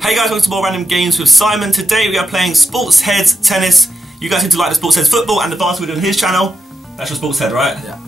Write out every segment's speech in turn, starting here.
Hey guys, welcome to more random games with Simon. Today we are playing Sports Heads Tennis. You guys seem to like the Sports Heads football and the basketball on his channel. That's your Sports Head, right? Yeah.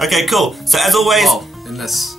Okay, cool. So as always, Well, unless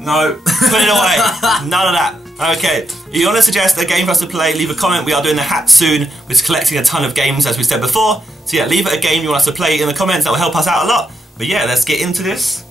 no, put it away. None of that. Okay, if you want to suggest a game for us to play, leave a comment. We are doing the hat soon. We're collecting a ton of games, as we said before. So yeah, leave it a game you want us to play in the comments. That will help us out a lot. But yeah, let's get into this.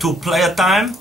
To player time.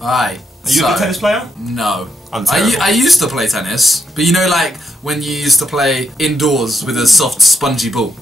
Alright. Are you a good tennis player? No. I. I used to play tennis, but you know, like when you used to play indoors with a soft, spongy ball.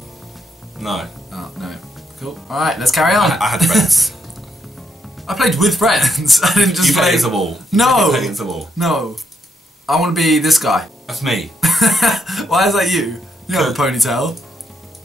No. Oh no. Cool. All right, let's carry on. I, I had friends. I played with friends. I didn't just you play. play against the wall. No. You play against the wall. No. I want to be this guy. That's me. Why is that you? You have a ponytail.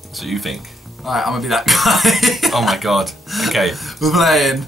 That's what you think. All right, I'm gonna be that guy. Oh my god. Okay. We're playing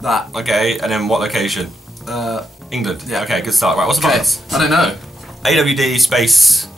that. Okay, and then what location? Uh, England. Yeah. Okay, good start. Right, what's the okay. buttons? I don't know. AWD space.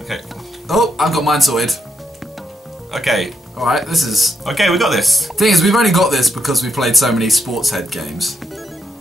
Okay. Oh, I've got mine sorted. Okay. All right, this is Okay, we got this. Thing is, we've only got this because we played so many sports head games.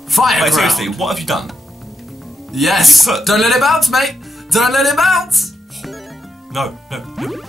Fire Wait, seriously, what have you done? Yes. Put- Don't let it bounce, mate. Don't let it bounce. No, no, no.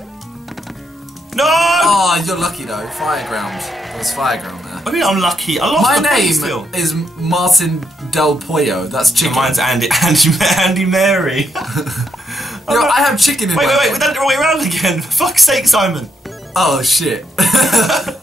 No! Oh, you're lucky though. Fire ground. There's fire ground there. I mean, I'm lucky. I lost My the name still. is Martin Del Pollo. That's chicken. And mine's Andy, Andy, Andy Mary. Yo, I have chicken in wait, my wait, wait, name. we done it the wrong way around again. For fuck's sake, Simon. Oh shit.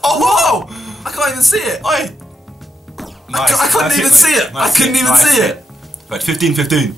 Oh, Whoa! I can't even see it. Oi! Nice. I couldn't Nice even hit, see it. I couldn't even nice see it. Right, 15 15.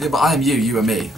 Yeah, but I am you. You are me.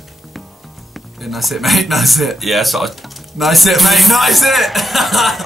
Yeah, nice hit, mate. Nice hit. Yeah, so I, Nice hit, mate. Nice hit.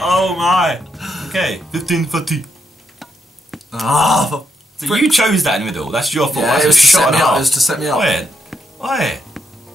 Oh my. Okay, 15 15. Ah. So you chose that in the middle. That's your fault. Yeah, That's it was to set me up. It was to set me up. Wait. Wait.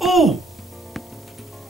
Oh.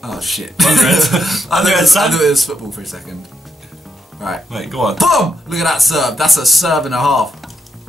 Oh shit. I thought, Hundred, it was, I thought it was football for a second. Right. Wait, go on. Boom! Look at that serve. That's a serve and a half.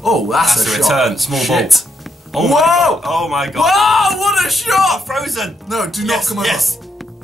Oh, that's, That's a, a shot. return. Small Shit. ball. Oh my Whoa! god. Oh my god. Whoa! What a shot! Frozen. No, do not come over. Yes.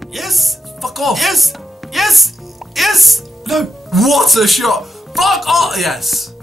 Yes. Fuck off. Yes. Yes. Yes. No. What a shot! Fuck off! Yes.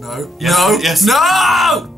No. Yes, No. yes. No!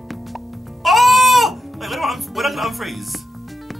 Oh! Wait, when do I, un- when I can unfreeze?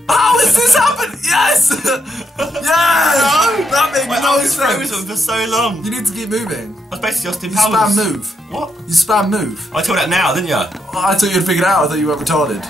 How has this happened? Yes! yes! No! That made Wait, no was sense. frozen for so long. You need to keep moving. That's basically Austin You Powers. spam move. What? You spam move. I told that now, didn't you? Oh, I thought you'd figured it out. I thought you weren't retarded.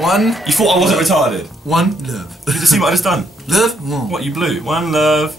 One, You thought I wasn't retarded. one, love. Did you see what I just done? Love? One. What, you blew? One love.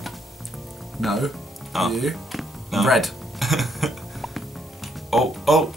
No. Oh. You. No. Red. Oh, oh.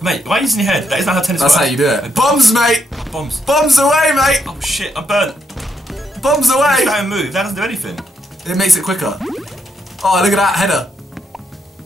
Mate, why are you using your head? That is not how tennis That's works. how you do it. Bombs, mate! Bombs. Bombs away, mate! Oh shit, I'm burnt. Bombs Just away! let him move. That doesn't do anything. It makes it quicker. Oh, look at that header.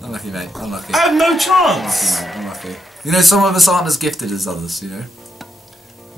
Unlucky, mate. Unlucky. I have no chance! Unlucky, mate. Unlucky. You know, some of us aren't as gifted as others, you know?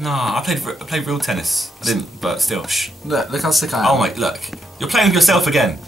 Nah, I played I played real tennis. I didn't, but still. Shh. Look, look how sick I am. Oh my, look. You're playing with yourself again.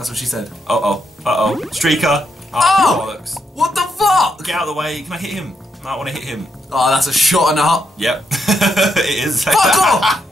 That's what she said. Uh oh. Uh oh. Streaker. Oh! bollocks. What the fuck? Get out of the way. Can I hit him? No, I want to hit him. Oh, that's a shot and a half. Yep. it is. Fuck off!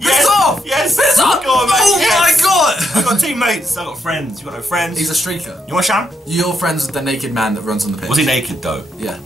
Yes. Piss off! Yes. Piss off! Go on, mate. oh yes. my god! I've got teammates. I've got friends. You got no friends? He's a streaker. You want Sham? You're friends with the naked man that runs on the pitch. Was he naked though? Yeah.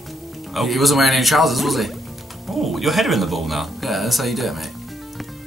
Oh. He wasn't wearing any trousers, was he? Oh, your header in the ball now. Yeah, that's how you do it, mate.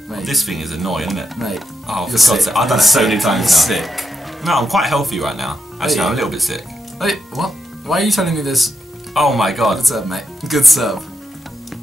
Mate. This thing is annoying, isn't it? Mate. Oh, for God's sake. I've done it so many times now. sick. No, I'm quite healthy right now. Actually. I'm a little bit sick. Wait, what? Why are you telling me this? Oh my god. Good serve, mate. Good serve.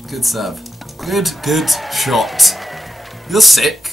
Good serve. Good, good shot. You're sick.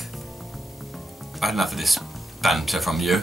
I had enough of this banter from you.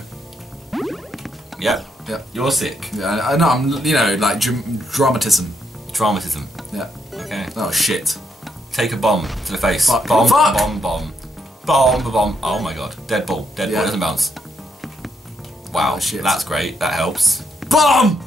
Yep. Yep. You're sick. Yeah, I, know. I'm, you know, like dram- dramatism. Dramatism. Yeah. Okay. Oh shit. Take a bomb to the face. Fuck. Bomb, Fuck. bomb, bomb. Bomb, bomb. Oh my god. Dead ball. Dead Yeah. ball. Doesn't bounce. Wow. Oh, shit. That's great. That helps. Bomb.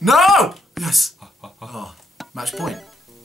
No. Yes. Oh, match point.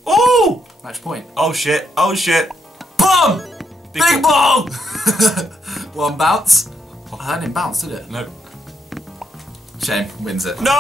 Oh! Match point. Oh shit. Oh shit. Bomb. Big Big bomb. One bounce. I didn't bounce, did it? No. Shame wins it. No!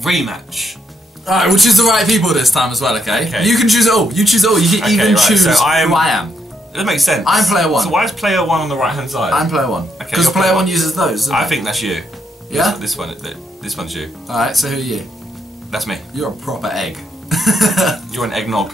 Rematch. Alright, we'll choose the right people this time as well, okay? Okay. You can choose it all. You choose it all. You can Okay, even right, choose so I am- who I am. That makes sense. I'm player one. So why is player one on the right hand side? I'm player one. Okay, Because player player one uses those. isn't I it? think that's you. Yeah? This, this one. This one's you. Alright, so who are you? That's me. You're a proper egg. You're an eggnog.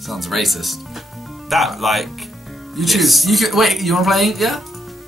Sounds racist. That like You choose. You can wait. You want to play? Yeah.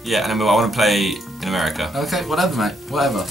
yeah, and then I want to play in America. Okay. Whatever, mate. Whatever.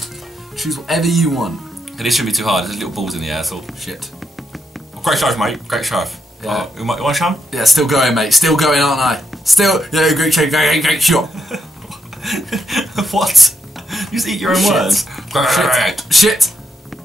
Choose whatever you want. And this shouldn't be too hard. There's little balls in the air, so Shit. great shot, mate. Great shot. Yeah. Oh, you, want, you want? Yeah, still going, mate. Still going, aren't I? Still. Yeah, great shot. Great, great shot. what? You just eat your own Shit. words. Shit. Shit.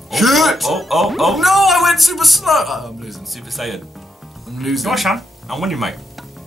Oh, shit. Oh, oh, oh, oh. No, I went super slow. Oh, I'm losing. Super Saiyan. I'm You losing. want some? I'm winning, mate.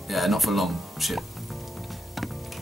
Yeah, not for long. Shit.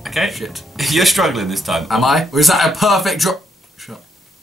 Okay. Shit. You're struggling this time. Am I? Or is that a perfect drop? Shot.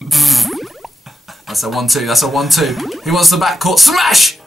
That's a one-two. That's a one-two. He wants the backcourt smash.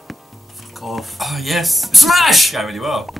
Fuck off. Oh yes. Smash. Going really well.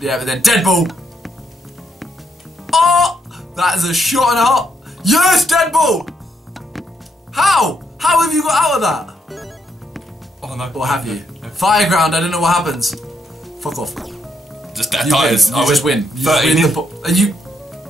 Yeah, but then dead ball. Oh, that is a shot and a half. Yes, dead ball. How? How have you got out of that? Oh no. Or have you? Fire ground. I don't know what happens. Fuck off. Just that You win. tires. You just win. You just 30 win the. And you.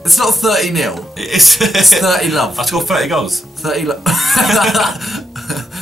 It's not 30 nil. It's, It's 30 love. I scored 30 goals. 30 love.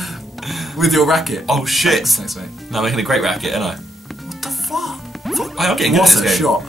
With your racket. Oh shit. Thanks, mate. No, I'm making a great racket, aren't I? What the fuck? Fuck. I am getting good at a this game. shot.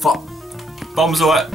Fuck. Bombs away.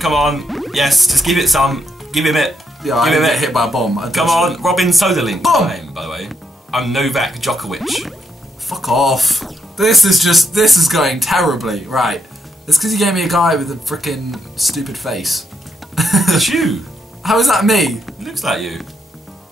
Come on. Yes, just give it some. Give him it. Yeah, I give him get it. hit by a bomb. Come on. Robin Soderlink. Boom. Name, by the way. I'm Novak Djokovic. Fuck off. This is just. This is going terribly. Right. It's because you gave me a guy with a freaking stupid face. it's you. How is that me? It looks like you.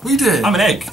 What you doing? I'm an egg.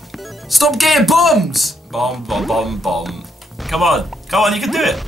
Stop getting bombs! Bomb, bomb, bomb, bomb. Come on. Come on, you can do it.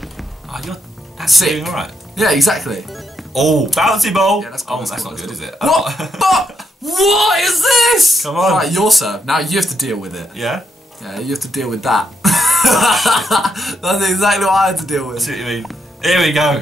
Oh, you're actually doing alright. Yeah, exactly. Oh, bouncy ball. Yeah, that's cool, oh, that's that's cool, not that's good, is it? What? Oh. what? What is this? Come on. Right, your serve. Now you have to deal with it. Yeah? Yeah, you have to deal with that. That's exactly what I had to deal I with. see what you mean. Here we go.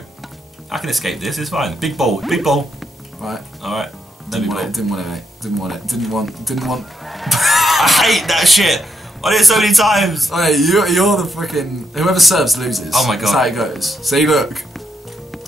I can escape this, it's fine. Big ball, big ball. Right. Alright. Let Didn't want it. Didn't want it, mate. Didn't want it. Didn't want. Didn't want. I hate that shit. I did it so many times. Oh, okay, you, you're the fucking Whoever serves loses. Oh my god. That's how it goes. See, look.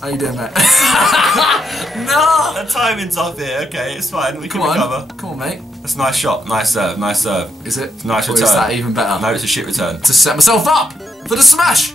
How you doing, mate? no. The timing's off here. Okay, it's fine. We can Come on. recover. Come on, mate. That's a nice shot. Nice serve. Nice serve. Is it? Nice or return. is that even better? No, it's a shit return. To set myself up for the smash.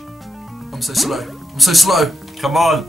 I'm so slow. I'm so slow. Come on.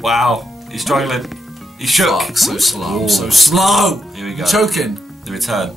Wow. He's struggling. He shook. Fuck, so slow. Ooh. so slow. Here we go. I'm choking. The return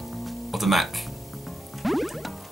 of the Mac.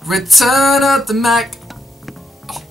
Return of the Mac. Oh.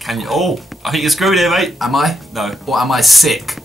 Can you? Oh, I think you're screwed here, mate. Am I? No, Or am I sick?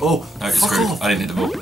Oh, no, you're fuck screwed. off. I didn't hit the ball.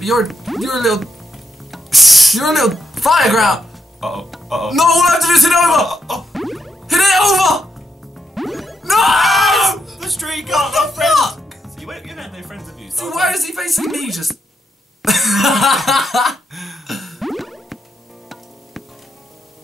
You're you're a little you're a little fire ground. Uh oh. Uh oh. No, all I have to do is hit it over. Oh, Hit it over. No! the streak got the fuck? So you won't, you don't have no friends of you. See, why is he facing me? Just.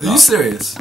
Are you serious?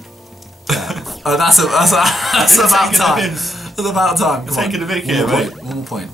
Yeah. Oh, that's a, that's a, that's about time. piss. That's about time. Come taking on. the mic One here, more mate. point. One more point.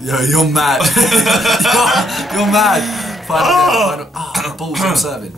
Yo, you're mad. you're, you're mad. Final, Oh. final. Oh, balls I'm serving.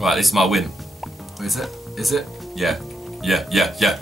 Right, this is my win. Wait, is it? Is it? Yeah. Yeah, yeah, yeah.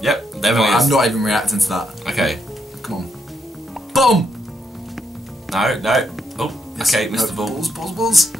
Yep, definitely I'm not even reacting to that. Okay. Come on. Boom! No, no. Oh, Yes. okay, No, Mr. Ball. Balls, balls, balls.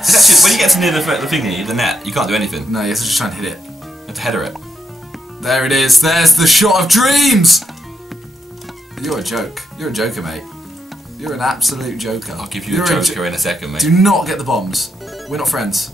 It's actually, when you get to near the, the thingy, the net, you can't do anything. No, you have to just try and hit it. You have to header it. There it is. There's the shot of dreams. You're a joke. You're a joker, mate. You're an absolute joker. I'll give you You're a jo- joker in a second, mate. Do not get the bombs. We're not friends.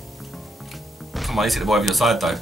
Come on, you hit the boy over your side, though.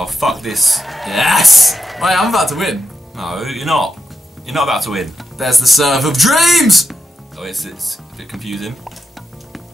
Oh, fuck this. Yes. Wait, I'm about to win. No, you're not. You're not about to win. There's the serve of dreams. Oh, it's, it's a bit confusing.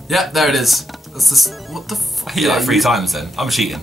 Yep, there it is. That's this. What the fuck? I hit it like three times then. I'm cheating.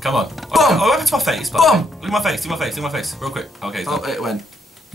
Come on. Boom. Oh, oh, at my face. Boom. Look at my face. Look at my face. Look at my face. Real quick. Okay, Oh, it went.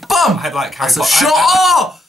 Bum. I had like Harry That's a Potter. shot. I, Oh!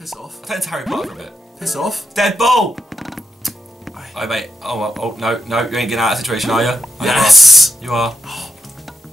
Piss off. I, I turned to Harry Potter for a bit. Piss off. Dead ball! Oh, mate. Oh, oh, no, no. You ain't getting out of that situation, are you? Oh, Yes. You are.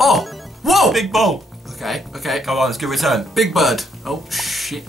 Oh. Whoa. Big ball. Okay. Okay. Come on, it's a good return. Big bird. Oh shit.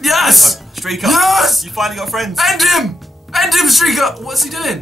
Yes. Streak up. Yes! You finally got friends. End him! End him, Streaker! What's he doing?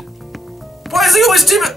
Why is he always teaming?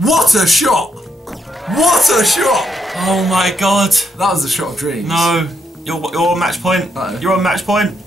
What a shot! What a shot! Oh my god. That was a shot of dreams. No. You're, you're on match point. Uh-oh. You're on match point.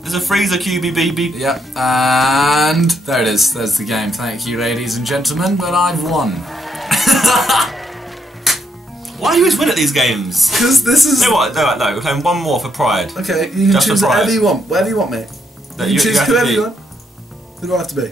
There's a freezer, QBBB. Yep, and there it is. There's the game. Thank you, ladies and gentlemen, but I've won. Why do you always win at these games? Because this is. No, what? No, no, we're playing one more for pride. Okay, you can Just choose whatever you want. Whatever you want, mate. No, You, you- can you choose whoever be- you want. Who do I have to be?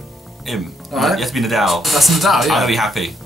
Him. Alright. You have to be Nadal. That's Nadal, Yeah. I'm gonna be happy.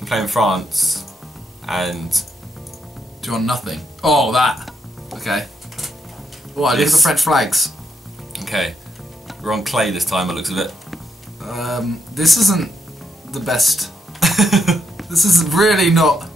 I'm playing France, and Do you want nothing? Oh, that. Okay. Oh, look at the French flags. Okay, we're on clay this time. It looks a bit. Um, this isn't the best. this is really not.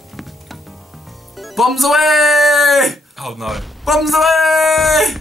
Bombs away! Oh no, Bombs away!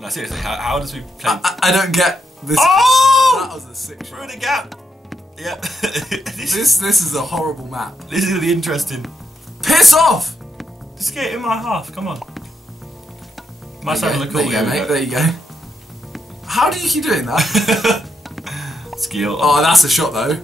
no seriously. How, how does we play? I, I don't get this. oh! That was a sick Through shot. the gap. Yeah. this, This this is a horrible map. this is gonna be interesting. Piss off! Just get in my half. Come on. Must There have you a go, look there you go, mate. There you go. How do you keep doing that? Skill. oh, that's a shot though.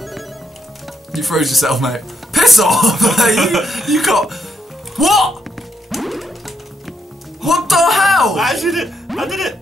You froze yourself, mate. Piss off! you, you got what? What the hell? I did it. I did it.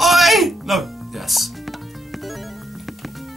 Oi! No. Yes.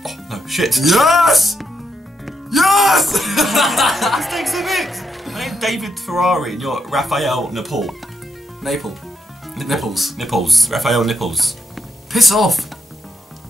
Oh no. Shit. Yes! Yes! Mistakes are mixed. My name's David Ferrari and you're Raphael Nepal. Naple. Nipples. Nipples. Raphael Nipples. Piss off.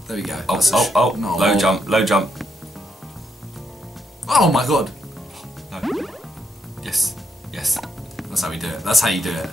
There we go. Oh, That's oh, oh. No. Low jump. Low jump. Oh my god. No. Yes. Yes. That's how we do it. That's how you do it.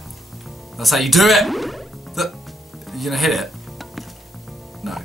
That's how you do it. That you gonna hit it? No.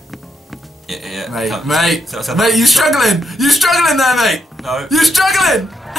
Yeah, yeah, yeah. Mate, Come- mate, So- so- mate, you struggling? You struggling there, mate? No. You're struggling?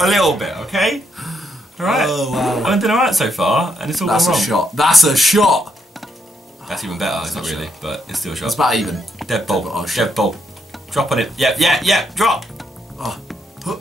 A little bit, okay? Alright. Oh, wow. I've been doing alright so far, and it's all That's a wrong. shot. That's a shot. That's even better. It's not really, shot. but it's still a shot. That's about even. Dead bob. Oh, shit. Dead bob. Drop on it. Yep, yeah, yeah. Drop. Oh.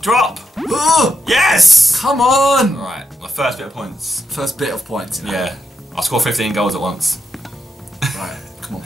Drop. Ugh, Yes. come on. Alright, my first bit of points. First bit of points. You know? Yeah. I'll score 15 goals at once. Right. Come on.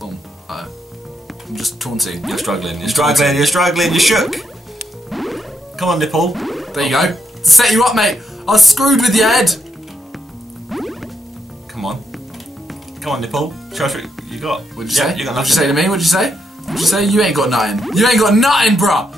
Boom. Uh, I'm just taunting. You're struggling. You're struggling. You're struggling. You're shook. Come on, nipple. There you go. Set you up, mate. I was screwed with your head. Come on, nipple. Show us what you got. What'd you yeah, say? You got What'd you say to me? What'd you say? What'd you say? You ain't got nothing. You ain't got nothing, bruh.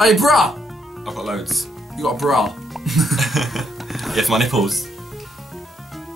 Hey, bruh. I've got loads. You got a bra. Yeah, for my nipples.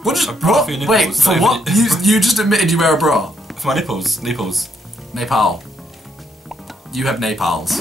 What? Just, A bra what? for your Wait, for what? you- you just admitted you wear a bra. For my nipples. Nipples. Nepal. You have Nepals.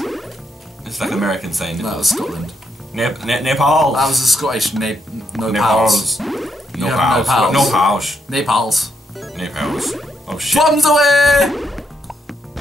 It's like American saying That nipples. was Scotland. Nip, nip, Nepal. That was a Scottish na- no Nepals. pals. No You pals. no pals. No pals. Nepals. Nepals. Oh shit. Bombs away!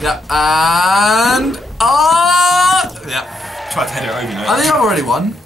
Yeah, and ah, yeah. Tried to head it over, you know. I think I've already won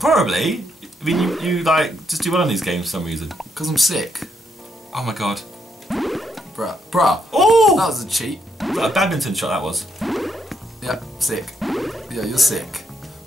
Probably. I mean, you, you like just do well on these games for some reason. because I'm sick, Oh my god. bruh. Bruh, Oh! that was a cheat. A badminton shot that was. Yeah, sick. Yeah, you're sick.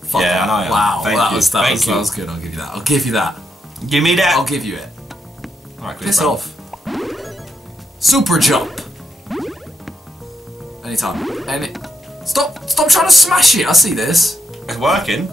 Fuck Yeah. I know am. Wow, Thank that you. was that Thank was, you. that was good. I'll give you that. I'll give you that. Give me that. I'll give you it. Alright, Chris Piss off. Super jump. Anytime. Any. Stop! Stop trying to smash it. I see this. It's working.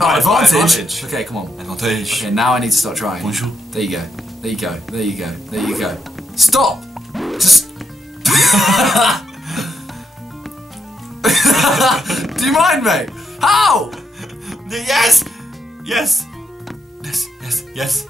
Oh, advantage. advantage. Okay, come on. Advantage. Okay, now I need to start trying. Bonjour. There you go. There you go. There you go. There you go. Stop! Just. Do you mind, mate? How? Yes! Yes! Yes, yes, yes.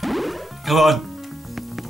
Come on.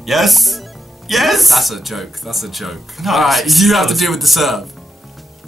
Yes! Yes! That's a joke. That's a joke. No, Alright, you have to deal with the serve.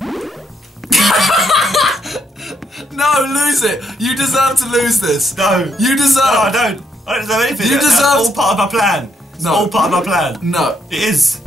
no, lose it. You deserve to lose this. no. You deserve. No, I don't. I don't deserve anything. You That's deserve- all part of my plan. It's No. all part of my plan. No, It is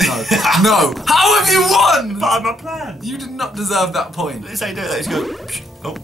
no, no. How have you won? part of my plan. You did not deserve that point. Let's say do it. Let's go. Oh.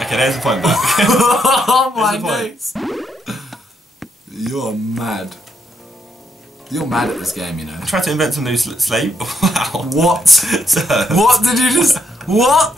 Okay, there's the point back. oh my days. You're mad. You're mad at this game, you know. Try to invent some new sl- slave. Wow. What? Sir. What did you just? What?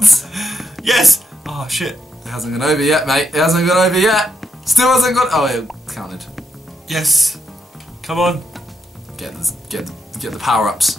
Yes. Oh shit. It hasn't gone over yet, mate. It hasn't gone over yet. Still hasn't gone. Oh, it counted. Yes. Come on. Get the get the, get the power ups.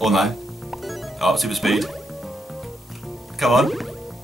Or no. Oh, super speed. Come on.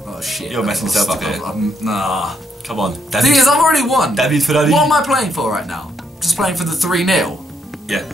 Oh shit. You're messing yourself up here. I'm- nah. Come on. The thing is, I've already won. David Ferrari. What am I playing for right now? Just playing for the 3 0. Yeah.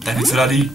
David Soladi.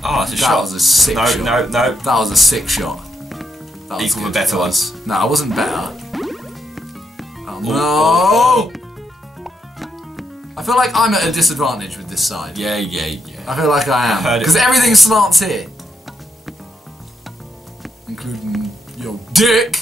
Oh, ah, it's a That shot. was a sick no, shot. no, no. no. That was a sick shot. That Equal the better ones. No, I wasn't better. Oh, oh no! oh, I feel like I'm at a disadvantage with this side. Yeah, yeah, yeah. I feel like I heard am. it. Because everything smarts here. Including your dick.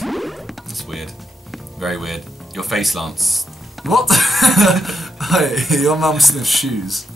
That's weird. Very weird. Your face, Lance. What? hey, your mum sniffs shoes.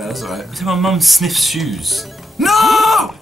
Yeah, that's right. I said my mum sniffs shoes. No!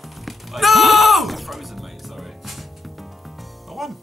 No! Frozen, mate. Sorry. I won.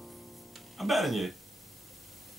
I'm better than you.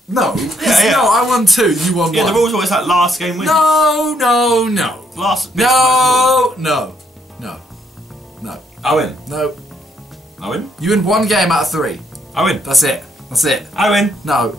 No. Yeah, yeah. No, I won two. You won Yeah, one. Yeah, the rules are always like last game win. No, no, no. Last. No, no, no, no, I win. no. I win. You win one game out of three. I win. That's it. That's it. I win. No.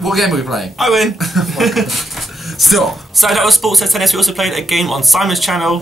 What game are we playing? I win. Stop. so that was Sports Heads Tennis. We also played a game on Simon's channel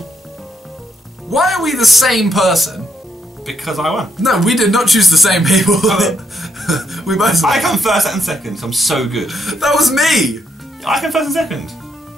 Why are we the same person? because I won. No, we did not choose the same people. we both. I come first and second. So I'm so good. That was me. I come first and second.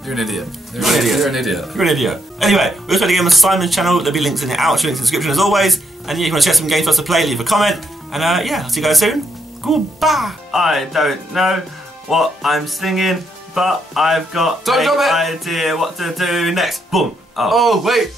You're an idiot. You're, You're an idiot. You're an idiot. You're an idiot. Anyway, we also played a game on Simon's channel. There'll be links in the outro, links in the description as always. And yeah, if you want to share some games for us to play, leave a comment. And uh, yeah, I'll see you guys soon. Goodbye. I don't know what I'm singing, but I've got Don't an idea what to do next. Boom. Oh. Oh wait.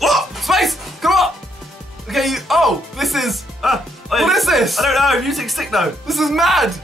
What? Space. Come on. Okay. You, oh, this is. Ah, What is this? I don't know. Music stick though. This is mad.